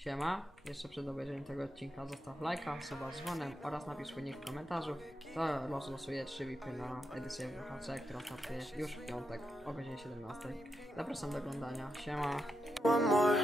Siema, jeszcze przed obejrzeniem tego odcinka zostaw lajka, suba z dzwonem oraz napisz swój nick w komentarzu. To rozlosuję 3 VIPy na edycję WHC, która startuje już w piątek o godzinie 17. Zapraszam do oglądania. Siema. No more.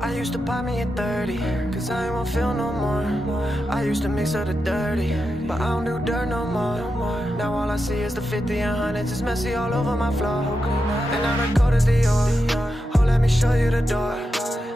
I used to pop me at 30, cause I ain't want feel no no. Now all I see is the 50 and. It's messy all over my floor. The code is Dior. Oh, let me show you the door.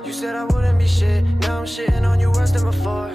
You said I wouldn't be shit. Now I'm shitting on you worse than before.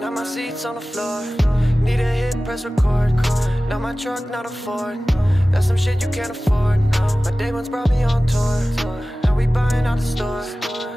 Now my seats on the floor. Need a hit, press record. Now my truck, not a Ford. That's some shit you can't afford. My day ones brought me on tour. Now we buying out the store.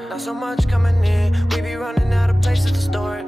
Not so much coming in. We be running out of places to store.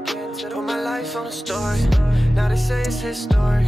Put my life on the story. Now they say it's historic.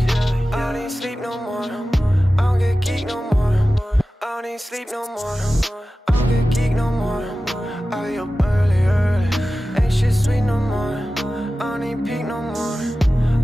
I don't even sleep no more. I don't get geek no more. Even sleep no more. I don't get geek no more. I up early, early. Ain't shit sweet no more. I don't even peek no more.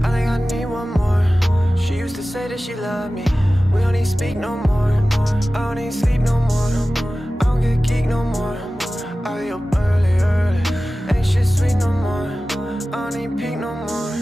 I think I need one more. She used to say that she loved me. We don't even speak no more. I don't even sleep no more. I don't get geek no more. I up early, early. Ain't shit sweet no more. I don't even peek no more.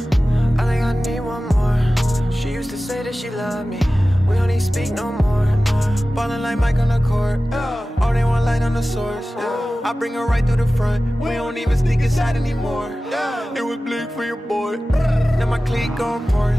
I think I need one more. She used to say that she loved me. We don't even speak no more. Ballin' like Mike on the court. All they want light on the source. I bring her right through the front. We don't even sneak inside anymore. It was bleak for your boy. Now my clique gon' pour.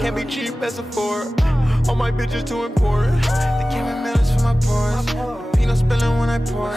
Can't be cheap as a Ford. All my bitches too important. They give me minutes for my pores. Pinot spilling when I pour.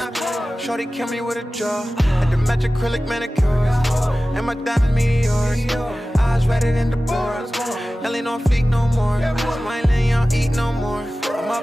Shorty kill me with a jaw. At the match acrylic manicures. And my diamond meteors. Eyes redder than the boards. Y'all ain't on fleek no more. No more. I'm up,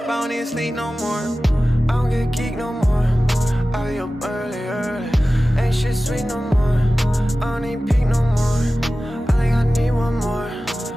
I don't even sleep no more. I don't get geek no more. I be up early, early. Ain't shit sweet no more. I don't even peek no more. I think I need one more.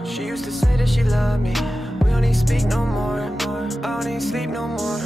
She used to say that she loved me. We don't even speak no more. I don't even sleep no more.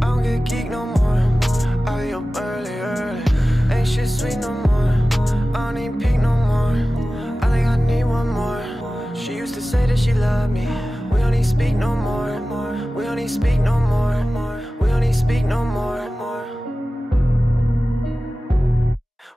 I don't get geek no more. I be up early, early. Ain't shit sweet no more. I don't even peek no more. I think I need one more. She used to say that she loved me don't need speak no more. We don't need speak no more.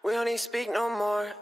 We don't need speak no more.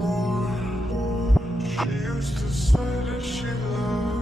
more used to say that she loved